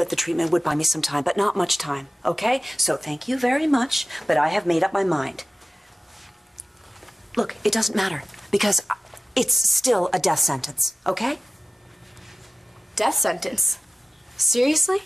that the treatment would buy me some time, but not much time, okay? So thank you very much, but I have made up my mind. Look, it doesn't matter because it's still a death sentence, okay? Death sentence? Seriously?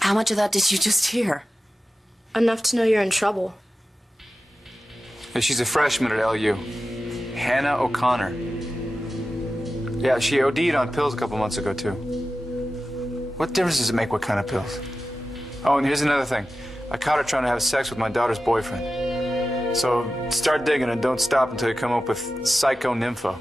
How much of that did you just hear? Enough to know you're in trouble. Yeah, she's a freshman at LU. Hannah O'Connor. Yeah, she OD'd on pills a couple months ago, too. What difference does it make what kind of pills? Oh, and here's another thing. I caught her trying to have sex with my daughter's boyfriend. So start digging and don't stop until you come up with psycho nympho.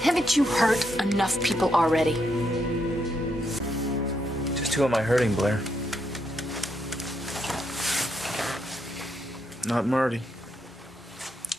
Haven't you hurt enough people already? Just who am I hurting, Blair? Not Marty.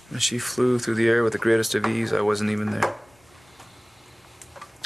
When she flew through the air with the greatest of ease, I wasn't even there.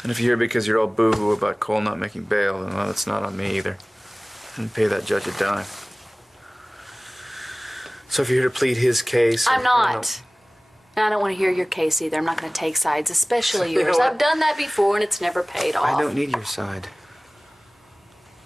And if you're here because you're all boo-hoo about Cole not making bail, then well, that's not on me either. I didn't pay that judge a dime. So if you're here to plead his case... I'm or- not. And I don't want to hear your case either. I'm not going to take sides, especially You know yours. I've done that before and it's never paid off. I don't need your side.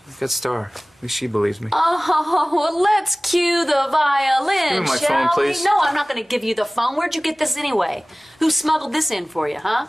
I've got Starr. At least she believes me. Oh, well, let's cue the violin, Give me my shall phone, we? please. No, I'm not going to give you the phone. Where'd you get this anyway? Who smuggled this in for you, huh?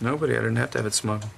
Nobody. I didn't have to have it smuggled.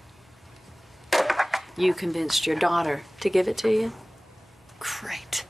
You convinced your daughter to give it to you? Great.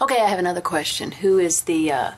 Okay, I have another question. Who is the uh,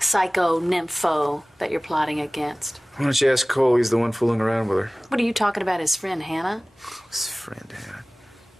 psycho nympho that you're plotting against? Why don't you ask Cole? He's the one fooling around with her. What are you talking about, his friend Hannah? His friend, Hannah.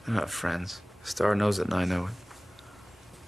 They're not friends. Starr knows it, and I know it.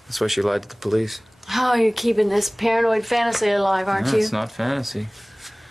That's why she lied to the police. Oh, you're keeping this paranoid fantasy alive, aren't no, you? It's not fantasy.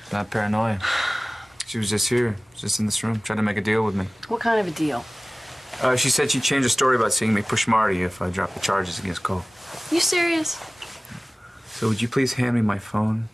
It's not paranoia. She was just here, just in this room, trying to make a deal with me. What kind of a deal? Uh, she said she'd change her story about seeing me push Marty if I dropped the charges against Cole. You serious? So would you please hand me my phone?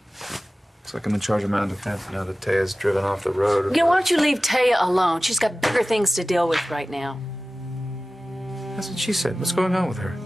It's like I'm in charge of my own defense now that Téa's driven off the road. Yeah, why don't you leave Téa alone? She's got bigger things to deal with right now. That's what she said. What's going on with her?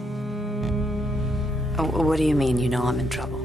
Oh, what do you mean you know I'm in trouble?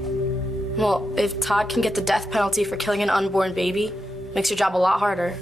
Well, if Todd can get the death penalty for killing an unborn baby, makes your job a lot harder.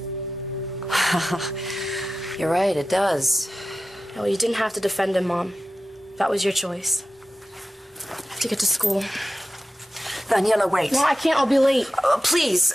You're right, it does. Well, you didn't have to defend him, Mom. That was your choice. I have to get to school. Daniela, wait. No, I can't. I'll be late. Uh, please,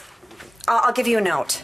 I'll, I'll give you a note.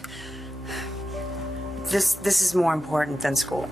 This this is more important than school.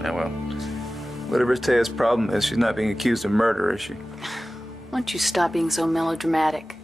Yeah, well, whatever Téa's problem is, she's not being accused of murder, is she? Why don't you stop being so melodramatic?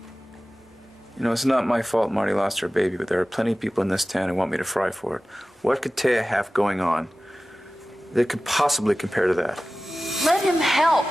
You know, it's not my fault Marty lost her baby, but there are plenty of people in this town who want me to fry for it. What could Téa have going on that could possibly compare to that? Let him help.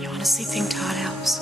You want to see Pink Todd helps?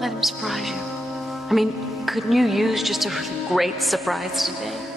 Let him surprise you. I mean, couldn't you use just a really great surprise today?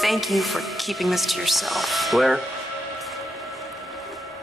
Thank you for keeping this to yourself. Blair?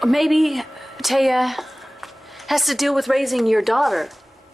Maybe Téa has to deal with raising your daughter,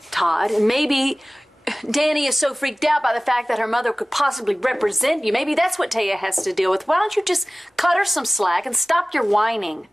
Todd, and maybe Dani is so freaked out by the fact that her mother could possibly represent you. Maybe that's what Téa has to deal with. Why don't you just cut her some slack and stop your whining?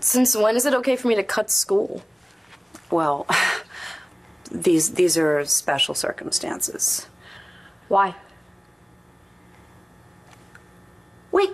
Since when is it okay for me to cut school? Well, these these are special circumstances. Why? Wait,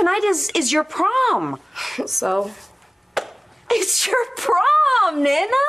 tonight is is your prom. So, It's your prom, Nina.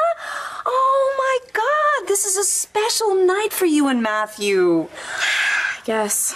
Oh my God, this is a special night for you and Matthew. I guess.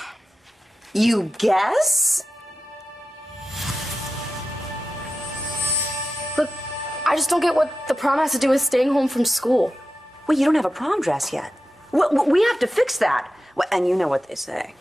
You guess? Look, I just don't get what the prom has to do with staying home from school. Well, you don't have a prom dress yet. We, we have to fix that. And you know what they say.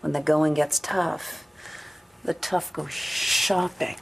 When the going gets tough, the tough go shopping.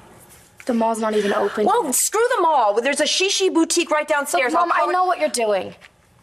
The mall's not even open. Well, screw them all. There's a shishi boutique right Look, downstairs. Mom, I'll call I know what you're doing.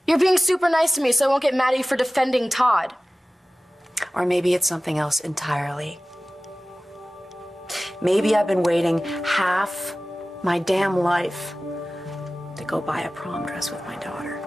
You're being super nice to me, so I won't get mad at you for defending Todd. Or maybe it's something else entirely. Maybe I've been waiting half my damn life to go buy a prom dress with my daughter.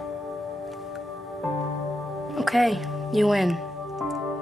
Okay, you win.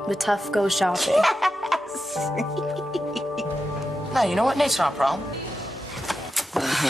The tough go shopping. No, you know what? Nate's not a problem.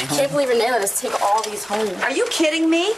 Can't believe Renee let us take all these home. Are you kidding me?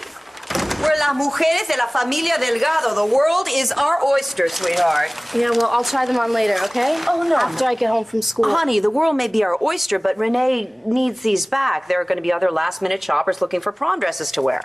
We're las mujeres de la familia Delgado. The world is our oyster, sweetheart. Yeah, well, I'll try them on later, okay? Oh, no. After I get home from school. Honey, the world may be our oyster, but Renee needs these back. There are going to be other last minute shoppers looking for prom dresses to wear.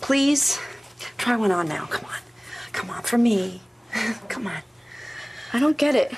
Please, try one on now. Come on. Come on, for me. Come on. I don't get it.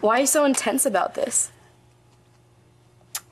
Why are you so intense about this?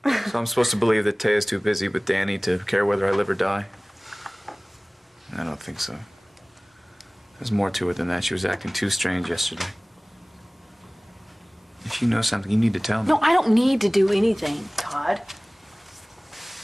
So I'm supposed to believe that Téa's too busy with Dani to care whether I live or die? I don't think so. There's more to it than that. She was acting too strange yesterday. If you know something, you need to tell me. No, I don't need to do anything, Todd.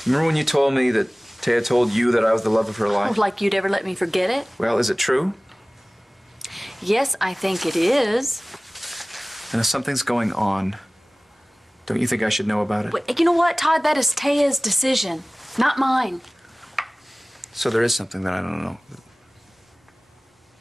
Remember when you told me that Téa told you that I was the love of her oh, life? Like you'd ever let me forget it? Well, is it true? Yes, I think it is. And if something's going on, don't you think I should know about it? But you know what, Todd? That is Téa's decision, not mine. So there is something that I don't know.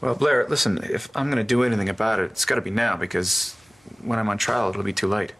Well, Blair, listen, if I'm going to do anything about it, it's got to be now because when I'm on trial, it'll be too late.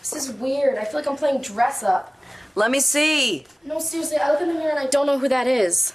This is weird. I feel like I'm playing dress up. Let me see. No, seriously, I look in the mirror and I don't know who that is.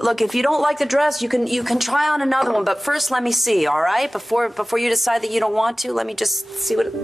Look, if you don't like the dress, you can you can try on another one, but first let me see, all right? Before before you decide that you don't want to, let me just see what it...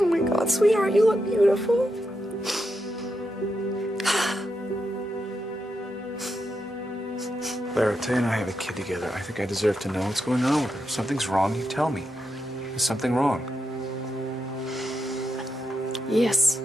Oh my god, sweetheart, you look beautiful. Blair, if Téa and I have a kid together, I think I deserve to know what's going on with her. If something's wrong, you tell me. Is something wrong? Yes.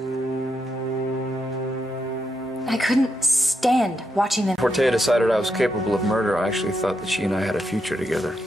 I couldn't stand watching them. Before Téa decided I was capable of murder, I actually thought that she and I had a future together.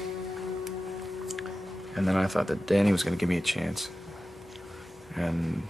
And then I thought that Dani was going to give me a chance. And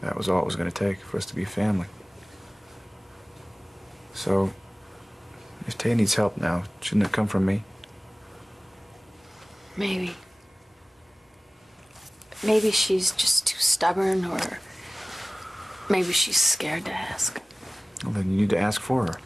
that was all it was going to take for us to be a family. So, if Téa needs help now, shouldn't it come from me? Maybe. Maybe she's just too stubborn, or maybe she's scared to ask. Well, then you need to ask for her.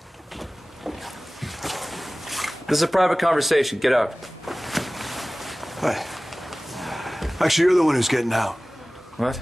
This is a private conversation. Get out. Hi. Actually, you're the one who's getting out. What?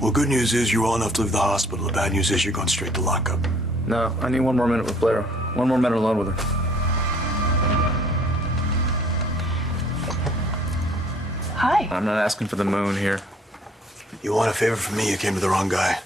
Well, good news is you're well enough to leave the hospital. The bad news is you're going straight to lockup. No, I need one more minute with Blair. One more minute alone with her. Hi. I'm not asking for the moon here. You want a favor from me? You came to the wrong guy.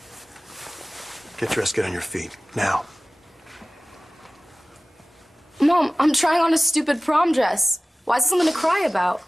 Get dressed, get on your feet. Now. Mom, I'm trying on a stupid prom dress. Why is this something to cry about?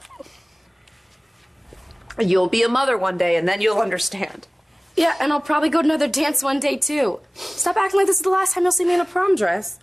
You'll be a mother one day and then you'll understand. Yeah, and I'll probably go to another dance one day too. Stop acting like this is the last time you'll see me in a prom dress.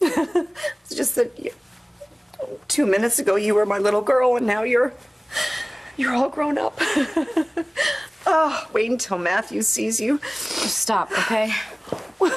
It's just that you, two minutes ago you were my little girl and now you're you're all grown up. oh, wait until Matthew sees you. Just stop, okay?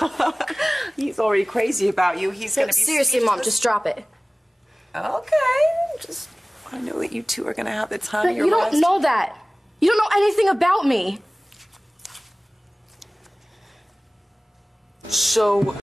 He's already crazy about you. He's gonna be Seriously, Mom, just drop it. okay. Just I know that you two are gonna have the time But of your you don't lives. know that. You don't know anything about me. So